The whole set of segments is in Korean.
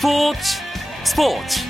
스포츠 스포츠.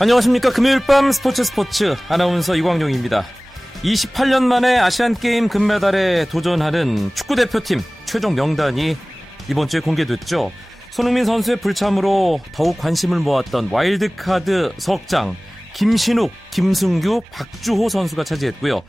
안녕하십니까. 금요일 밤 스포츠 스포츠. 아나운서 이광용입니다. 28년 만에 아시안게임 금메달에 도전하는 축구대표팀 최종 명단이 이번 주에 공개됐죠 손흥민 선수의 불참으로 더욱 관심을 모았던 와일드카드 석장 김신욱, 김승규, 박주호 선수가 차지했고요.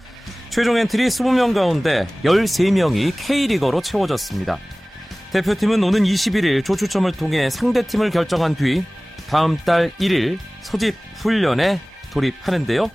최종 엔트리 20명 가운데 13명이 K리거로 채워졌습니다. 대표팀은 오는 21일 조추첨을 통해 상대팀을 결정한 뒤 다음 달 1일 소집 훈련에 돌입하는데요.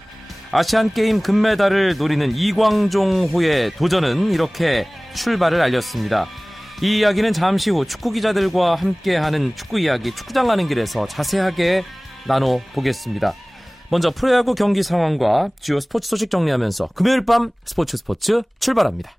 아시안게임 금메달을 노리는 이광종호의 도전은 이렇게 출발을 알렸습니다. 이 이야기는 잠시 후 축구 기자들과 함께하는 축구 이야기 축구장 가는 길에서 자세하게 나눠보겠습니다. 먼저 프로야구 경기 상황과 주요 스포츠 소식 정리하면서 금요일 밤 스포츠 스포츠 출발합니다.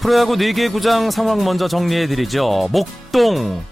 프로야구 4개 구장 상황 먼저 정리해드리죠. 목동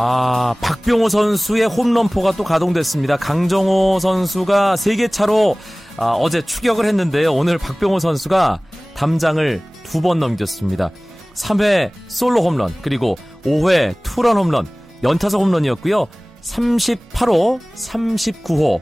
아, 박병호 선수의 홈런포가 또 가동됐습니다. 강정호 선수가 3개 차로 아, 어제 추격을 했는데요. 오늘 박병호 선수가 담장을 두 번 넘겼습니다. 3회 솔로 홈런, 그리고 5회 투런 홈런, 연타석 홈런이었고요. 38호, 39호,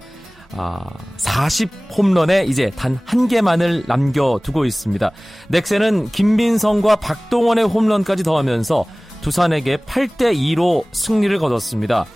아, 40 홈런에 이제 단 한 개만을 남겨두고 있습니다. 넥센은 김민성과 박동원의 홈런까지 더하면서 두산에게 8대 2로 승리를 거뒀습니다.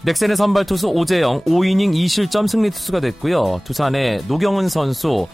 넥센의 선발 투수 오재영 5이닝 2실점 승리 투수가 됐고요. 두산의 노경은 선수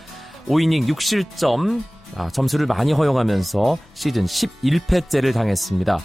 5이닝 6실점 아, 점수를 많이 허용하면서 시즌 11패째를 당했습니다.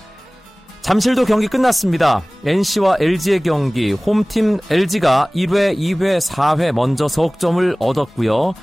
잠실도 경기 끝났습니다. NC와 LG의 경기 홈팀 LG가 1회, 2회, 4회 먼저 석점을 얻었고요.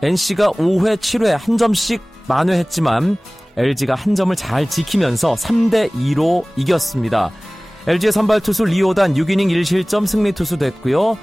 NC가 5회, 7회 한 점씩 만회했지만 LG가 한 점을 잘 지키면서 3대 2로 이겼습니다. LG의 선발 투수 리오단 6이닝 1실점 승리 투수 됐고요.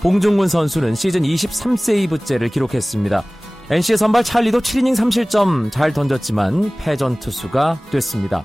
봉중근 선수는 시즌 23세이브째를 기록했습니다. NC의 선발 찰리도 7이닝 3실점 잘 던졌지만 패전 투수가 됐습니다.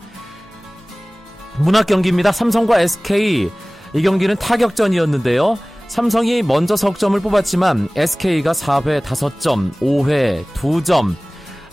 문학 경기입니다. 삼성과 SK 이 경기는 타격전이었는데요. 삼성이 먼저 석점을 뽑았지만 SK가 4회 5점, 5회 2점,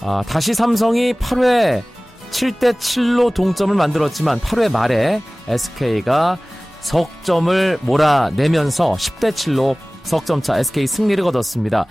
아, 다시 삼성이 8회 7대 7로 동점을 만들었지만 8회 말에 SK가 석점을 몰아내면서 10대 7로 석점차 SK 승리를 거뒀습니다.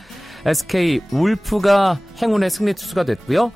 SK 울프가 행운의 승리 투수가 됐고요.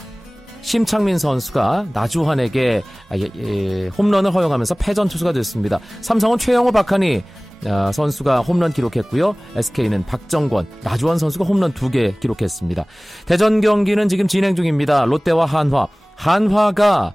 심창민 선수가 나주환에게 아, 예, 예, 홈런을 허용하면서 패전 투수가 됐습니다. 삼성은 최영호 박하니 아, 선수가 홈런 기록했고요. SK는 박정권, 나주환 선수가 홈런 2개 기록했습니다. 대전 경기는 지금 진행 중입니다. 롯데와 한화. 한화가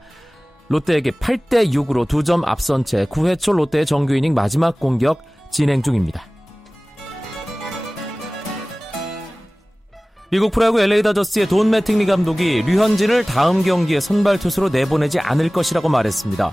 롯데에게 8대 6으로 2점 앞선 채 9회 초 롯데의 정규 이닝 마지막 공격 진행 중입니다. 미국 프로야구 LA 다저스의 돈 매팅리 감독이 류현진을 다음 경기에 선발 투수로 내보내지 않을 것이라고 말했습니다.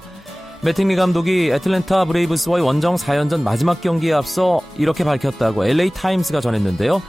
매팅리 감독이 애틀랜타 브레이브스와의 원정 4연전 마지막 경기에 앞서 이렇게 밝혔다고 LA 타임스가 전했는데요.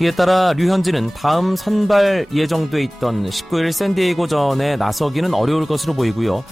이에 따라 류현진은 다음 선발 예정돼 있던 19일 샌디에이고전에 나서기는 어려울 것으로 보이고요.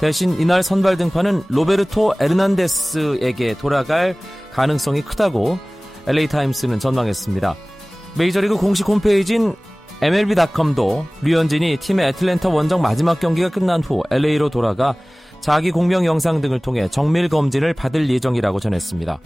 대신 이날 선발 등판은 로베르토 에르난데스에게 돌아갈 가능성이 크다고 LA타임스는 전망했습니다. 메이저리그 공식 홈페이지인 MLB.com도 류현진이 팀의 애틀랜타 원정 마지막 경기가 끝난 후 LA로 돌아가 자기 공명 영상 등을 통해 정밀 검진을 받을 예정이라고 전했습니다.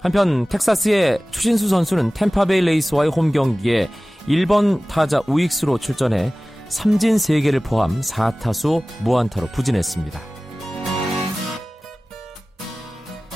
한편 텍사스의 추신수 선수는 템파베이 레이스와의 홈 경기에 1번 타자 우익수로 출전해 삼진 3개를 포함 4타수 무안타로 부진했습니다.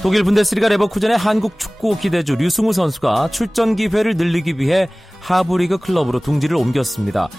독일 분데스리가 레버쿠젠의 한국 축구 기대주 류승우 선수가 출전 기회를 늘리기 위해 하브리그 클럽으로 둥지를 옮겼습니다.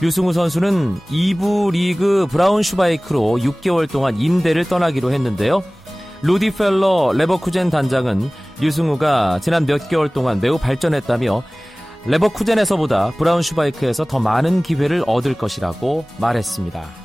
류승우 선수는 2부 리그 브라운 슈바이크로 6개월 동안 임대를 떠나기로 했는데요. 루디 펠러 레버쿠젠 단장은 류승우가 지난 몇 개월 동안 매우 발전했다며 레버쿠젠에서보다 브라운 슈바이크에서 더 많은 기회를 얻을 것이라고 말했습니다.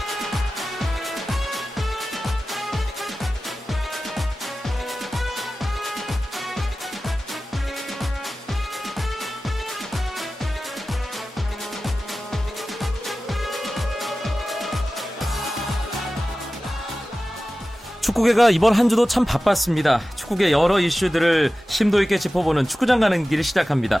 축구계가 이번 한 주도 참 바빴습니다. 축구계 여러 이슈들을 심도 있게 짚어보는 축구장 가는 길 시작합니다.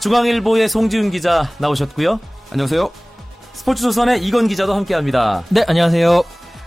중앙일보의 송지훈 기자 나오셨고요. 안녕하세요. 스포츠조선의 이건 기자도 함께합니다. 네, 안녕하세요.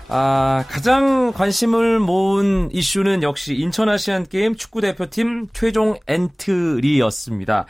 아, 가장 관심을 모은 이슈는 역시 인천 아시안 게임 축구 대표팀 최종 엔트리였습니다.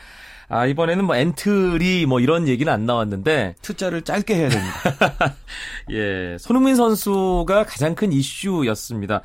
아, 이번에는 뭐 엔트리 뭐 이런 얘기는 안 나왔는데 투자를 짧게 해야 됩니다. 예, 손흥민 선수가 가장 큰 이슈였습니다.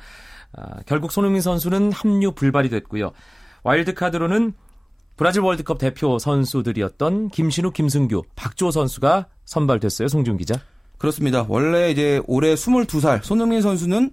아, 결국 손흥민 선수는 합류 불발이 됐고요. 와일드카드로는 브라질 월드컵 대표 선수들이었던 김신우, 김승규, 박주호 선수가 선발됐어요. 송준 기자. 그렇습니다. 원래 이제 올해 22살 손흥민 선수는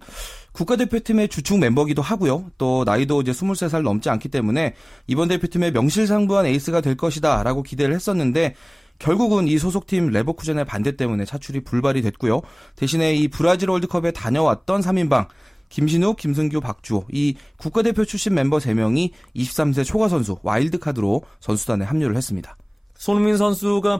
국가대표팀의 주축 멤버기도 하고요. 또 나이도 이제 23살 넘지 않기 때문에 이번 대표팀의 명실상부한 에이스가 될 것이다라고 기대를 했었는데 결국은 이 소속팀 레버쿠젠의 반대 때문에 차출이 불발이 됐고요. 대신에 이 브라질 월드컵에 다녀왔던 3인방 김신욱, 김승규, 박주호 이 국가대표 출신 멤버 3명이 23세 초과 선수 와일드카드로 선수단에 합류를 했습니다. 손흥민 선수가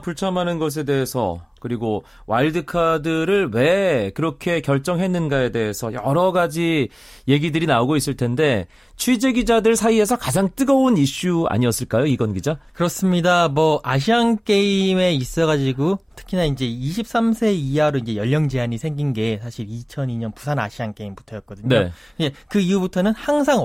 불참하는 것에 대해서 그리고 와일드카드를 왜 그렇게 결정했는가에 대해서 여러 가지 얘기들이 나오고 있을 텐데 취재 기자들 사이에서 가장 뜨거운 이슈 아니었을까요, 이건 기자? 그렇습니다. 뭐 아시안 게임에 있어가지고 특히나 이제 23세 이하로 이제 연령 제한이 생긴 게 사실 2002년 부산 아시안 게임부터였거든요. 네. 예, 그 이후부터는 항상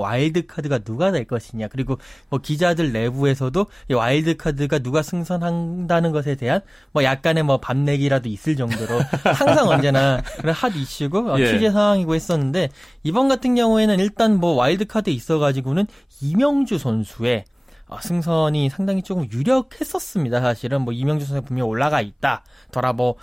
와일드 카드가 누가 될 것이냐 그리고 뭐 기자들 내부에서도 와일드 카드가 누가 승선한다는 것에 대한 뭐 약간의 뭐 밥 내기라도 있을 정도로 항상 언제나 그런 핫 이슈고 어, 예. 취재 상황이고 했었는데 이번 같은 경우에는 일단 뭐 와일드 카드 있어가지고는 이명주 선수의 어, 승선이 상당히 조금 유력했었습니다. 사실은 뭐 이명주 선수 분명 올라가 있다더라 뭐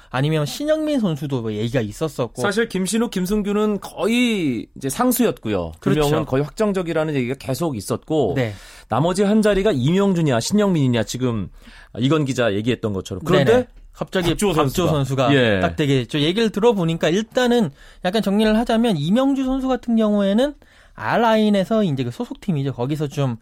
아니면 신형민 선수도 뭐 얘기가 있었었고 사실 김신욱, 김승규는 거의 이제 상수였고요. 그렇죠. 두 명은 거의 확정적이라는 얘기가 계속 있었고 네. 나머지 한 자리가 이명준이냐 신영민이냐 지금 이건 기자 얘기했던 것처럼 그런데 네네. 갑자기 박주호, 박주호 선수가, 예. 딱 되겠죠. 얘기를 들어보니까 일단은 약간 정리를 하자면 이명주 선수 같은 경우에는 R라인에서 이제 그 소속팀이죠. 거기서 좀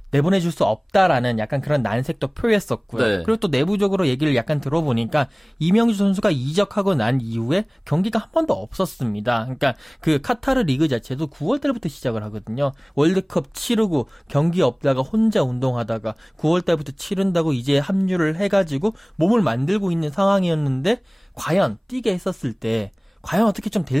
내보내줄 수 없다라는 약간 그런 난색도 표했었고요. 네. 그리고 또 내부적으로 얘기를 약간 들어보니까 이명주 선수가 이적하고 난 이후에 경기가 한 번도 없었습니다. 그러니까 그 카타르 리그 자체도 9월 달부터 시작을 하거든요. 월드컵 치르고 경기 없다가 혼자 운동하다가 9월 달부터 치른다고 이제 합류를 해가지고 몸을 만들고 있는 상황이었는데 과연 뛰게 했었을 때 과연 어떻게 좀 될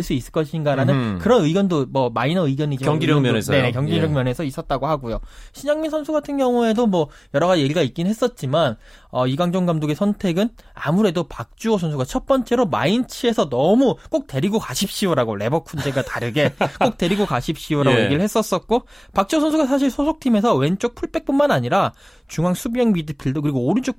수 있을 것인가라는 음. 그런 의견도 뭐 마이너 의견이지만 경기력 면에서 네, 경기력 예. 면에서 있었다고 하고요. 신영민 선수 같은 경우에도 뭐 여러 가지 얘기가 있긴 했었지만 어, 이강정 감독의 선택은 아무래도 박주호 선수가 첫 번째로 마인츠에서 너무 꼭 데리고 가십시오라고 레버쿤제가 다르게 꼭 데리고 가십시오라고 예. 얘기를 했었었고 박주호 선수가 사실 소속팀에서 왼쪽 풀백뿐만 아니라 중앙 수비형 미드필더 그리고 오른쪽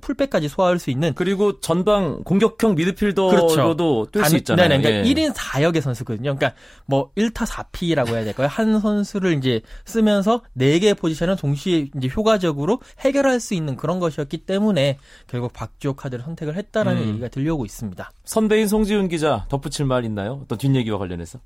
풀백까지 소화할 수 있는 그리고 전방 공격형 미드필더로도 그렇죠. 뛸수 있잖아요. 네네, 그러니까 예. 1인 4역의 선수거든요. 그러니까 뭐 1타 4피라고 해야 될까요? 한 선수를 이제 쓰면서 4개의 포지션을 동시에 이제 효과적으로 해결할 수 있는 그런 것이었기 때문에 결국 박주호 카드를 선택을 했다라는 음. 얘기가 들려오고 있습니다. 선배인 송지훈 기자 덧붙일 말 있나요? 어떤 뒷얘기와 관련해서?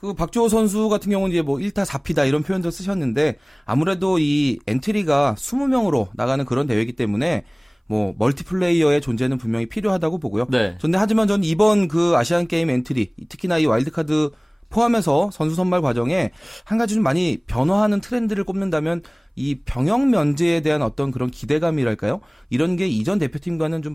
그 박주호 선수 같은 경우는 이제 뭐 1타 4피다 이런 표현도 쓰셨는데 아무래도 이 엔트리가 20명으로 나가는 그런 대회이기 때문에 뭐 멀티플레이어의 존재는 분명히 필요하다고 보고요. 네. 근데 하지만 저는 이번 그 아시안 게임 엔트리 특히나 이 와일드카드 포함해서 선수 선발 과정에 한 가지 좀 많이 변화하는 트렌드를 꼽는다면 이 병역 면제에 대한 어떤 그런 기대감이랄까요? 이런 게 이전 대표팀과는 좀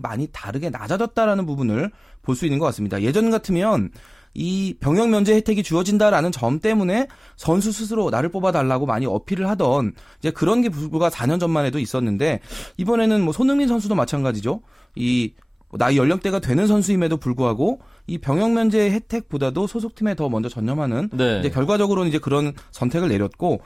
많이 다르게 낮아졌다라는 부분을 볼 수 있는 것 같습니다. 예전 같으면 이 병역 면제 혜택이 주어진다라는 점 때문에 선수 스스로 나를 뽑아달라고 많이 어필을 하던 이제 그런 게 불과 4년 전만 해도 있었는데 이번에는 뭐 손흥민 선수도 마찬가지죠. 이 나이 연령대가 되는 선수임에도 불구하고 이 병역 면제 혜택보다도 소속팀에 더 먼저 전념하는 네. 이제 결과적으로는 이제 그런 선택을 내렸고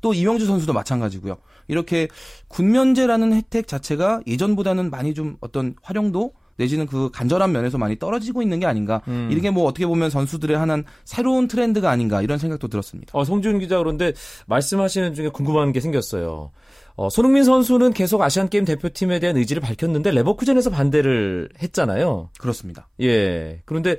또 이명주 선수도 마찬가지고요. 이렇게 군 면제라는 혜택 자체가 예전보다는 많이 좀 어떤 활용도 내지는 그 간절한 면에서 많이 떨어지고 있는 게 아닌가. 음. 이게 뭐 어떻게 보면 선수들의 하나는 새로운 트렌드가 아닌가 이런 생각도 들었습니다. 어, 송준 기자 그런데 말씀하시는 중에 궁금한 게 생겼어요. 어, 손흥민 선수는 계속 아시안 게임 대표팀에 대한 의지를 밝혔는데 레버쿠젠에서 반대를 했잖아요. 그렇습니다. 예. 그런데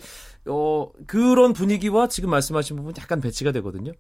어, 그런 분위기와 지금 말씀하신 부분 약간 배치가 되거든요.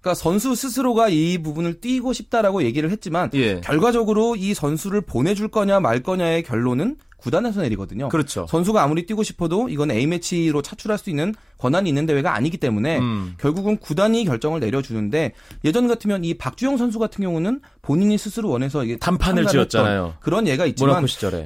그러니까 선수 스스로가 이 부분을 뛰고 싶다라고 얘기를 했지만 예. 결과적으로 이 선수를 보내줄 거냐 말 거냐의 결론은 구단에서 내리거든요. 그렇죠. 선수가 아무리 뛰고 싶어도 이건 A 매치로 차출할 수 있는 권한이 있는 대회가 아니기 때문에 음. 결국은 구단이 결정을 내려주는데 예전 같으면 이 박주영 선수 같은 경우는 본인이 스스로 원해서 이게 단판을 지었잖아요. 그런 예가 있지만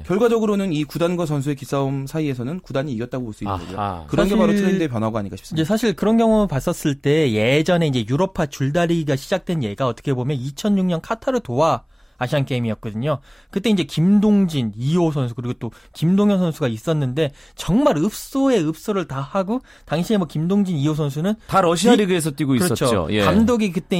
결과적으로는 이 구단과 선수의 기싸움 사이에서는 구단이 이겼다고 볼 수 있는 거죠. 그런 게 바로 트렌드의 변화가 아닌가 싶습니다. 이제 사실 그런 경우 봤었을 때 예전에 이제 유로파 줄다리기가 시작된 예가 어떻게 보면 2006년 카타르 도하 아시안 게임이었거든요. 그때 이제 김동진, 이호 선수 그리고 또 김동현 선수가 있었는데 정말 읍소에 읍소를 다 하고 당시에 뭐 김동진, 이호 선수는 다 러시아 리그에서 뛰고 그렇죠. 있었죠. 예. 감독이 그때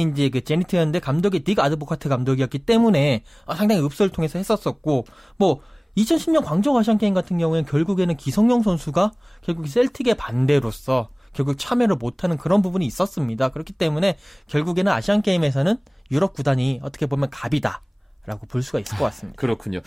이제 그 제니트였는데 감독이 딕 아드보카트 감독이었기 때문에 상당히 읍소를 통해서 했었었고 뭐 2010년 광저우 아시안 게임 같은 경우에는 결국에는 기성용 선수가 결국 셀틱의 반대로서 결국 참여를 못하는 그런 부분이 있었습니다. 그렇기 때문에 결국에는 아시안 게임에서는 유럽 구단이 어떻게 보면 갑이다. 라고 볼 수가 있을 것 같습니다. 그렇군요.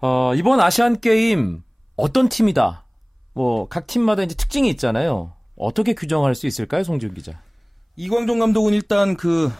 어, 이번 아시안 게임 어떤 팀이다? 뭐 각 팀마다 이제 특징이 있잖아요. 어떻게 규정할 수 있을까요, 송지훈 기자? 이광종 감독은 일단 그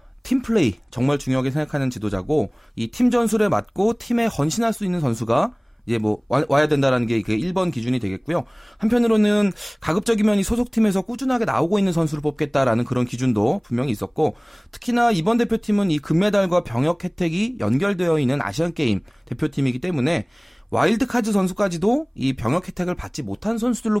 팀 플레이 정말 중요하게 생각하는 지도자고 이 팀 전술에 맞고 팀에 헌신할 수 있는 선수가 이제 뭐 와, 야 된다라는 게 그 1번 기준이 되겠고요. 한편으로는 가급적이면 이 소속팀에서 꾸준하게 나오고 있는 선수를 뽑겠다라는 그런 기준도 분명히 있었고 특히나 이번 대표팀은 이 금메달과 병역 혜택이 연결되어 있는 아시안 게임 대표팀이기 때문에 와일드카드 선수까지도 이 병역 혜택을 받지 못한 선수들로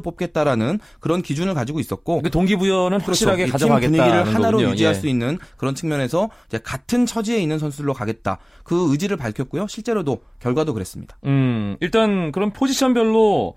뽑겠다라는 그런 기준을 가지고 있었고 그 동기부여는 그렇죠. 확실하게 가져가겠다 분위기를 하나로 거군요. 유지할 예. 수 있는 그런 측면에서 이제 같은 처지에 있는 선수들로 가겠다 그 의지를 밝혔고요 실제로도 결과도 그랬습니다. 음 일단 그런 포지션별로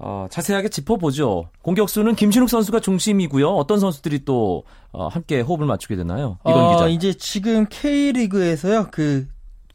어, 자세하게 짚어보죠. 공격수는 김신욱 선수가 중심이고요. 어떤 선수들이 또 어, 함께 호흡을 맞추게 되나요? 이건 어, 기자. 이제 지금 K리그에서요. 그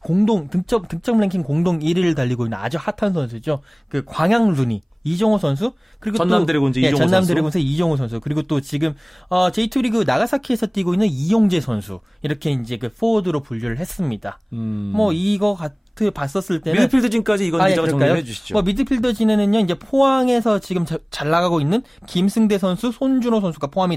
공동 득점 득점 랭킹 공동 1위를 달리고 있는 아주 핫한 선수죠. 그 광양 루니 이종호 선수 그리고 전남 드래곤즈 예, 이종호 전남 선수. 드래곤즈 이종호 선수 그리고 또 지금 어 J2 리그 나가사키에서 뛰고 있는 이용재 선수 이렇게 이제 그 포워드로 분류를 했습니다. 음. 뭐 이거 같 드래프트 봤었을 때는 미드필더진까지 이건 아, 예, 기자가 정리해 주시죠. 뭐 미드필더진에는요 이제 포항에서 지금 자, 잘 나가고 있는 김승대 선수, 손준호 선수가 포함이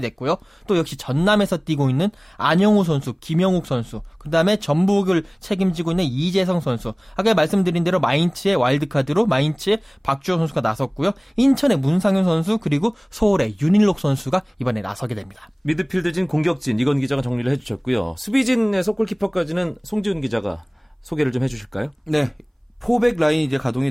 됐고요. 또 역시 전남에서 뛰고 있는 안영우 선수, 김영욱 선수, 그 다음에 전북을 책임지고 있는 이재성 선수. 아까 말씀드린 대로 마인츠의 와일드카드로 마인츠의 박주호 선수가 나섰고요. 인천의 문상윤 선수 그리고 서울의 윤일록 선수가 이번에 나서게 됩니다. 미드필드진, 공격진 이건 기자가 정리를 해주셨고요. 수비진에서 골키퍼까지는 송지훈 기자가 소개를 좀 해주실까요? 네. 포백 라인이 이제 가동이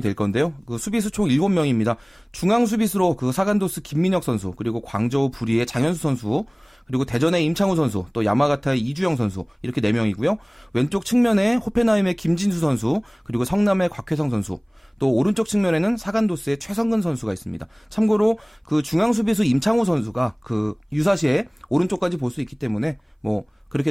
될 건데요. 그 수비수 총 7명입니다. 중앙 수비수로 그 사간도스 김민혁 선수, 그리고 광저우 부리의 장현수 선수, 그리고 대전의 임창우 선수, 또 야마가타의 이주영 선수 이렇게 4명이고요. 왼쪽 측면에 호펜하임의 김진수 선수, 그리고 성남의 곽회성 선수, 또 오른쪽 측면에는 사간도스의 최성근 선수가 있습니다. 참고로 그 중앙 수비수 임창우 선수가 그 유사시에 오른쪽까지 볼 수 있기 때문에 뭐 그렇게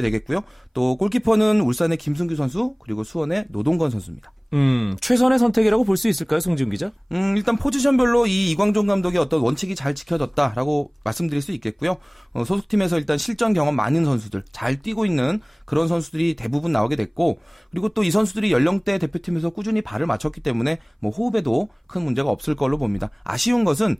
되겠고요. 또 골키퍼는 울산의 김승규 선수 그리고 수원의 노동건 선수입니다. 음, 최선의 선택이라고 볼 수 있을까요, 송지훈 기자? 음, 일단 포지션별로 이 이광종 감독의 어떤 원칙이 잘 지켜졌다라고 말씀드릴 수 있겠고요. 어, 소속팀에서 일단 실전 경험 많은 선수들, 잘 뛰고 있는 그런 선수들이 대부분 나오게 됐고, 그리고 또 이 선수들이 연령대 대표팀에서 꾸준히 발을 맞췄기 때문에 뭐 호흡에도 큰 문제가 없을 걸로 봅니다. 아쉬운 것은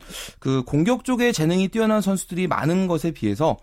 그 공격 쪽에 재능이 뛰어난 선수들이 많은 것에 비해서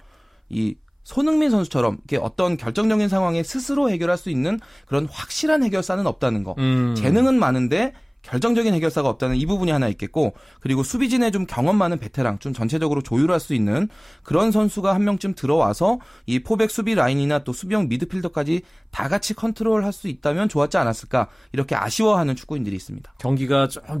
이 손흥민 선수처럼 이렇게 어떤 결정적인 상황에 스스로 해결할 수 있는 그런 확실한 해결사는 없다는 거. 음. 재능은 많은데 결정적인 해결사가 없다는 이 부분이 하나 있겠고 그리고 수비진에 좀 경험 많은 베테랑 좀 전체적으로 조율할 수 있는 그런 선수가 한 명쯤 들어와서 이 포백 수비 라인이나 또 수비형 미드필더까지 다 같이 컨트롤할 수 있다면 좋았지 않았을까 이렇게 아쉬워하는 축구인들이 있습니다. 경기가 좀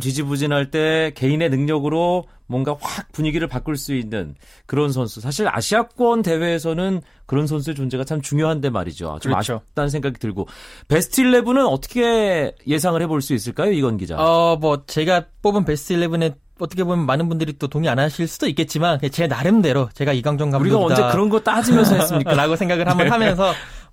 지지부진할 때 개인의 능력으로 뭔가 확 분위기를 바꿀 수 있는 그런 선수. 사실 아시아권 대회에서는 그런 선수의 존재가 참 중요한데 말이죠. 좀 그렇죠. 아쉽다는 생각이 들고 베스트 11은 어떻게 예상을 해볼 수 있을까요, 이건 기자? 어, 뭐 제가 뽑은 베스트 11에 어떻게 보면 많은 분들이 또 동의 안 하실 수도 있겠지만 제 나름대로 제가 이광종 감독이다. 우리가 언제 그런 거 따지면서 했습니까? 라고 생각을 한번 네. 하면서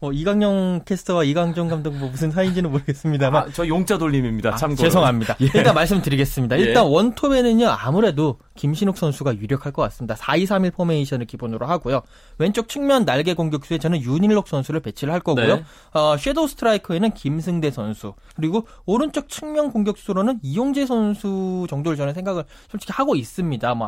뭐 이광용 캐스터와 이광종 감독 뭐 무슨 사이인지는 모르겠습니다만 아, 저 광자 돌림입니다. 참 아, 죄송합니다. 예. 일단 말씀드리겠습니다. 예. 일단 원톱에는요 아무래도 김신욱 선수가 유력할 것 같습니다. 4-2-3-1 포메이션을 기본으로 하고요. 왼쪽 측면 날개 공격수에 저는 윤일록 선수를 배치를 할 거고요. 네. 어, 섀도우 스트라이커에는 김승대 선수 그리고 오른쪽 측면 공격수로는 이용재 선수 정도를 저는 생각을 솔직히 하고 있습니다. 뭐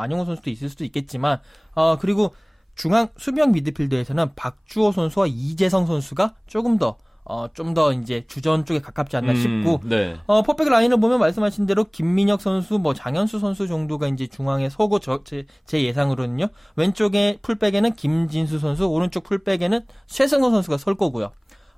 안영호 선수도 있을 수도 있겠지만 어, 그리고 중앙 수비형 미드필더에서는 박주호 선수와 이재성 선수가 조금 더 어, 좀 더 이제 주전 쪽에 가깝지 않나 음, 싶고, 네. 어, 퍼펙트 라인을 보면 말씀하신 대로 김민혁 선수, 뭐 장현수 선수 정도가 이제 중앙에 서고 저, 제, 제 예상으로는요. 왼쪽에 풀백에는 김진수 선수, 오른쪽 풀백에는 최승호 선수가 설 거고요.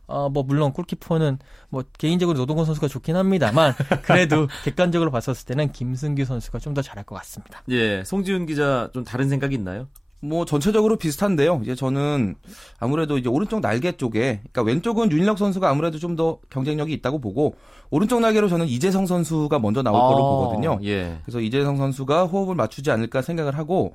어, 뭐, 물론 골키퍼는 뭐, 개인적으로 노동건 선수가 좋긴 합니다만, 그래도 객관적으로 봤었을 때는 김승규 선수가 좀 더 잘할 것 같습니다. 예, 송지훈 기자 좀 다른 생각이 있나요? 뭐 전체적으로 비슷한데요. 이제 저는 아무래도 이제 오른쪽 날개 쪽에, 그러니까 왼쪽은 윤일혁 선수가 아무래도 좀 더 경쟁력이 있다고 보고 오른쪽 날개로 저는 이재성 선수가 먼저 나올 아, 거로 보거든요. 예. 그래서 이재성 선수가 호흡을 맞추지 않을까 생각을 하고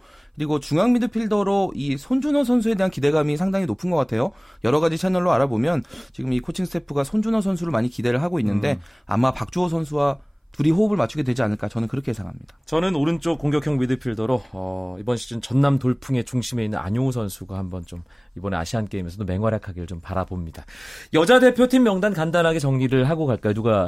그리고 중앙 미드필더로 이 손준호 선수에 대한 기대감이 상당히 높은 것 같아요. 여러 가지 채널로 알아보면 지금 이 코칭 스태프가 손준호 선수를 많이 기대를 하고 있는데 음. 아마 박주호 선수와 둘이 호흡을 맞추게 되지 않을까 저는 그렇게 예상합니다. 저는 오른쪽 공격형 미드필더로 어, 이번 시즌 전남 돌풍의 중심에 있는 안용우 선수가 한번 좀 이번에 아시안 게임에서도 맹활약하기를 좀 바라봅니다. 여자 대표팀 명단 간단하게 정리를 하고 갈까요? 누가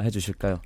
해주실까요?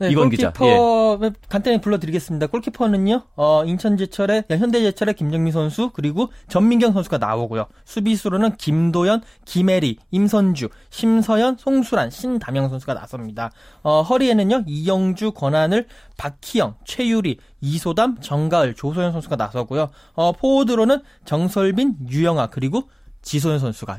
네, 이건 기자. 골키퍼 예. 간단히 불러드리겠습니다. 골키퍼는요, 어, 인천제철의 현대제철의 김정민 선수 그리고 전민경 선수가 나오고요. 수비수로는 김도현, 김혜리, 임선주, 심서연, 송수란, 신담영 선수가 나섭니다. 어, 허리에는요 이영주, 권한을, 박희영, 최유리, 이소담, 정가을, 조소연 선수가 나서고요. 어, 포워드로는 정설빈, 유영아 그리고 지소연 선수가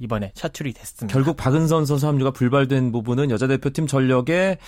이번에 차출이 됐습니다. 결국 박은선 선수 합류가 불발된 부분은 여자 대표팀 전력에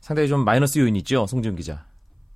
상당히 좀 마이너스 요인이죠, 송지훈 기자.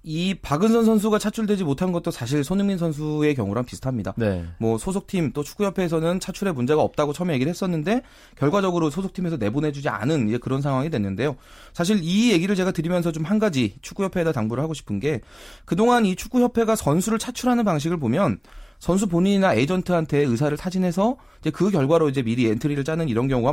이 박은선 선수가 차출되지 못한 것도 사실 손흥민 선수의 경우랑 비슷합니다. 네. 뭐 소속팀 또 축구협회에서는 차출에 문제가 없다고 처음에 얘기를 했었는데 결과적으로 소속팀에서 내보내주지 않은 이제 그런 상황이 됐는데요. 사실 이 얘기를 제가 드리면서 좀 한 가지 축구협회에다 당부를 하고 싶은 게 그동안 이 축구협회가 선수를 차출하는 방식을 보면 선수 본인이나 에이전트한테 의사를 타진해서 이제 그 결과로 이제 미리 엔트리를 짜는 이런 경우가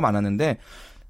많았는데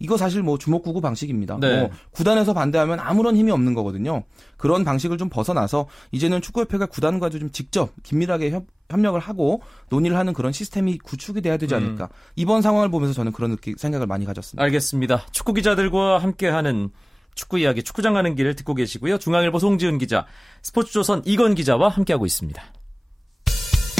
이거 사실 뭐 주먹구구 방식입니다. 네. 뭐 구단에서 반대하면 아무런 힘이 없는 거거든요. 그런 방식을 좀 벗어나서 이제는 축구협회가 구단과도 좀 직접 긴밀하게 협, 협력을 하고 논의를 하는 그런 시스템이 구축이 돼야 되지 않을까. 음. 이번 상황을 보면서 저는 그런 느낌, 생각을 많이 가졌습니다. 알겠습니다. 축구 기자들과 함께하는 축구 이야기, 축구장 가는 길을 듣고 계시고요. 중앙일보 송지은 기자, 스포츠조선 이건 기자와 함께하고 있습니다.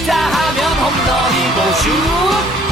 쳤다 하면 홈런이고 슛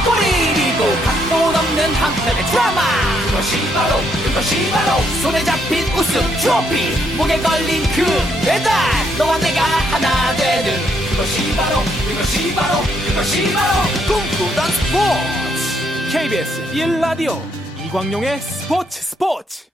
골이고 각본 없는 한편의 드라마. 그것이 바로 그것이 바로 손에 잡힌 우승 트로피. 목에 걸린 그 배달 너와 내가 하나 되는 그것이 바로 그것이 바로 그것이 바로 꿈꾸던 스포츠. KBS 1라디오 이광용의 스포츠 스포츠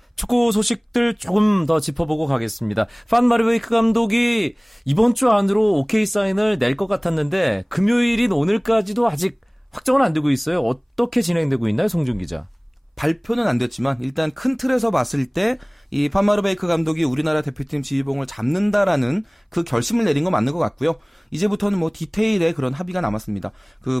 축구 소식들 조금 더 짚어보고 가겠습니다. 판 마르베이크 감독이 이번 주 안으로 오케이 사인을 낼 것 같았는데 금요일인 오늘까지도 아직 확정은 안 되고 있어요. 어떻게 진행되고 있나요, 송준 기자? 발표는 안 됐지만 일단 큰 틀에서 봤을 때이 판마르베이크 감독이 우리나라 대표팀 지휘봉을 잡는다라는 그 결심을 내린 건 맞는 것 같고요. 이제부터는 뭐 디테일의 그런 합의가 남았습니다. 그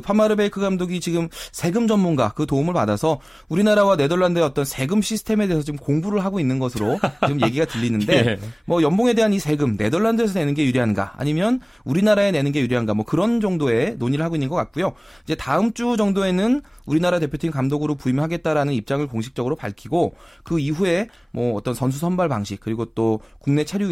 파마르베이크 감독이 지금 세금 전문가 그 도움을 받아서 우리나라와 네덜란드의 어떤 세금 시스템에 대해서 지금 공부를 하고 있는 것으로 지금 얘기가 들리는데 예. 뭐 연봉에 대한 이 세금 네덜란드에서 내는 게 유리한가 아니면 우리나라에 내는 게 유리한가 뭐 그런 정도의 논의를 하고 있는 것 같고요. 이제 다음 주 정도에는 우리나라 대표팀 감독으로 부임하겠다라는 입장을 공식적으로 밝히고 그 이후에 뭐 어떤 선수 선발 방식 그리고 또 국내 체류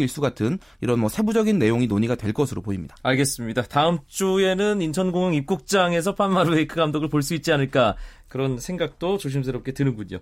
일수 같은 이런 뭐 세부적인 내용이 논의가 될 것으로 보입니다. 알겠습니다. 다음 주에는 인천공항 입국장에서 판마르웨이크 감독을 볼 수 있지 않을까 그런 생각도 조심스럽게 드는군요.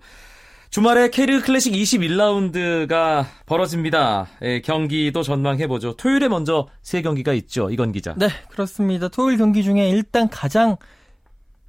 주말에 캐리그 클래식 21라운드가 벌어집니다. 예, 경기도 전망해보죠. 토요일에 먼저 세 경기가 있죠. 이건 기자. 네, 그렇습니다. 토요일 경기 중에 일단 가장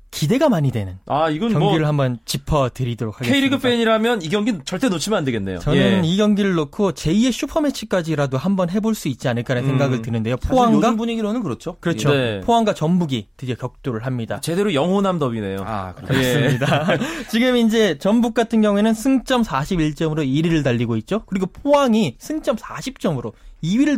기대가 많이 되는 아, 이건 경기를 뭐 한번 짚어드리도록 하겠습니다. K리그 팬이라면 이 경기 절대 놓치면 안 되겠네요. 저는 예. 이 경기를 놓고 제2의 슈퍼매치까지라도 한번 해볼 수 있지 않을까라는 음. 생각을 드는데요. 포항과 분위기로는 그렇죠. 그렇죠. 네. 포항과 전북이 드디어 격돌을 합니다. 제대로 영호남 더비네요. 아, 그렇습니다. 예. 지금 이제 전북 같은 경우에는 승점 41점으로 1위를 달리고 있죠. 그리고 포항이 승점 40점으로 2위를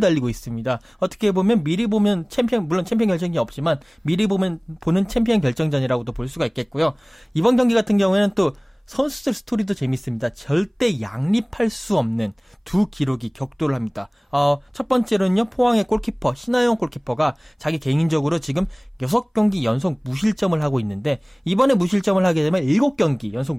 달리고 있습니다. 어떻게 보면 미리 보면 챔피언 물론 챔피언 결정이 없지만 미리 보면 보는 챔피언 결정전이라고 도 볼 수가 있겠고요. 이번 경기 같은 경우에는 또 선수들 스토리도 재밌습니다. 절대 양립할 수 없는 두 기록이 격돌을 합니다. 어, 첫 번째로는요, 포항의 골키퍼, 신화용 골키퍼가 자기 개인적으로 지금 6경기 연속 무실점을 하고 있는데, 이번에 무실점을 하게 되면 7경기 연속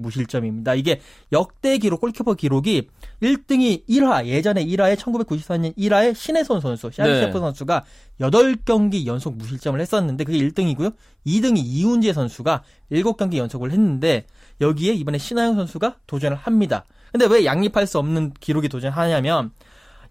무실점입니다. 이게 역대 기록, 골키퍼 기록이 1등이 1화, 예전에 1화에 1994년 1화에 신혜선 선수, 샤리셰프 네. 선수가 8경기 연속 무실점을 했었는데, 그게 1등이고요. 2등이 이훈재 선수가 7경기 연속을 했는데, 여기에 이번에 신하영 선수가 도전을 합니다. 근데 왜 양립할 수 없는 기록이 도전하냐면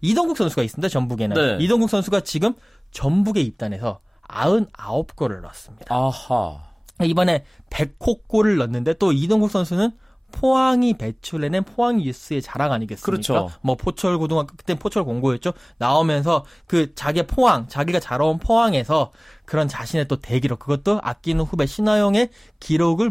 이동국 선수가 있습니다. 전북에는. 네. 이동국 선수가 지금 전북에 입단해서 99골을 넣었습니다. 아하. 이번에 100호 골을 넣었는데 또 이동국 선수는 포항이 배출해낸 포항 youth의 자랑 아니겠습니까? 그렇죠. 뭐 포철 고등학교 그때 포철 공고였죠. 나오면서 그 자기 포항, 자기가 자라온 포항에서 그런 자신의 또 대기록 그것도 아끼는 후배 신화용의 기록을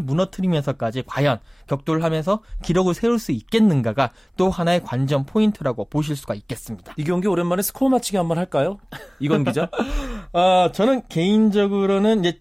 무너뜨리면서까지 과연 격돌을 하면서 기록을 세울 수 있겠는가가 또 하나의 관전 포인트라고 보실 수가 있겠습니다. 이 경기 오랜만에 스코어 맞추기 한번 할까요? 이건 기자? 어, 저는 개인적으로는 이제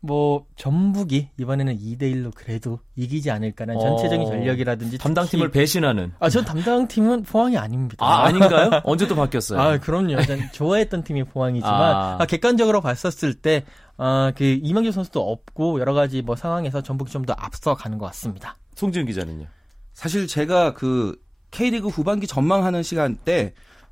뭐 전북이 이번에는 2대 1로 그래도 이기지 않을까라는 어... 전체적인 전력이라든지 담당팀을 특히... 배신하는 아, 전 담당팀은 포항이 아닙니다. 아, 아닌가요? 언제 또 바뀌었어요? 아, 그럼요. 전 좋아했던 팀이 포항이지만 아... 아, 객관적으로 봤었을 때 어, 그 이명규 선수도 없고 여러 가지 뭐 상황에서 전북이 좀 더 앞서 가는 것 같습니다. 송지훈 기자는요? 사실 제가 그 K리그 후반기 전망하는 시간 때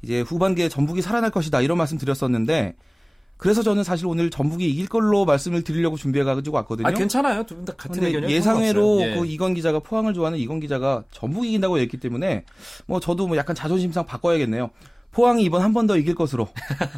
이제 후반기에 전북이 살아날 것이다 이런 말씀 드렸었는데 그래서 저는 사실 오늘 전북이 이길 걸로 말씀을 드리려고 준비해 가지고 왔거든요. 아, 괜찮아요. 두 분 다 같은 의견이요. 예상외로 예. 그 이건 기자가 포항을 좋아하는 이건 기자가 전북이 이긴다고 했기 때문에 뭐 저도 뭐 약간 자존심상 바꿔야겠네요. 포항이 이번 한 번 더 이길 것으로.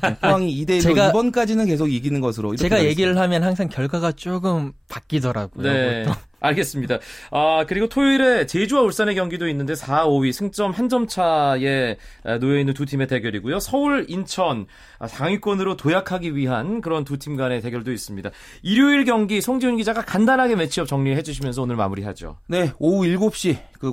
네, 포항이 2대 1로 이번까지는 계속 이기는 것으로. 제가 얘기를 하면 항상 결과가 조금 바뀌더라고요. 네. 알겠습니다. 아, 그리고 토요일에 제주와 울산의 경기도 있는데 4, 5위 승점 한 점 차에 놓여 있는 두 팀의 대결이고요. 서울, 인천 아, 상위권으로 도약하기 위한 그런 두 팀 간의 대결도 있습니다. 일요일 경기 송지훈 기자가 간단하게 매치업 정리해 주시면서 오늘 마무리하죠. 네, 오후 7시 그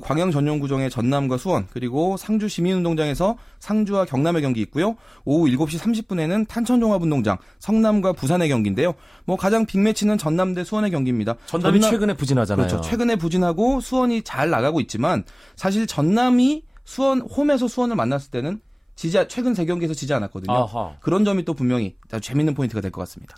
광양 전용 구정의 전남과 수원 그리고 상주 시민운동장에서 상주와 경남의 경기 있고요. 오후 7시 30분에는 탄천종합운동장 성남과 부산의 경기인데요. 뭐 가장 빅매치는 전남 대 수원의 경기입니다. 전남이 전남... 최근에 부진하 부진하잖아요. 그렇죠. 최근에 부진하고 수원이 잘 나가고 있지만 사실 전남이 수원 홈에서 수원을 만났을 때는 지지 최근 세 경기에서 지지 않았거든요. 아하. 그런 점이 또 분명히 재밌는 포인트가 될 것 같습니다.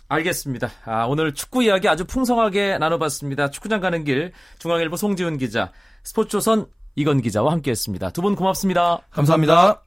알겠습니다. 아, 오늘 축구 이야기 아주 풍성하게 나눠봤습니다. 축구장 가는 길 중앙일보 송지훈 기자, 스포츠조선 이건 기자와 함께했습니다. 두 분 고맙습니다 감사합니다. 감사합니다.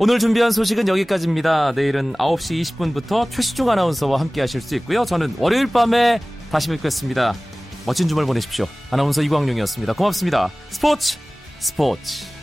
오늘 준비한 소식은 여기까지입니다. 내일은 9시 20분부터 최시중 아나운서와 함께 하실 수 있고요. 저는 월요일 밤에 다시 뵙겠습니다. 멋진 주말 보내십시오. 아나운서 이광용이었습니다. 고맙습니다. 스포츠 스포츠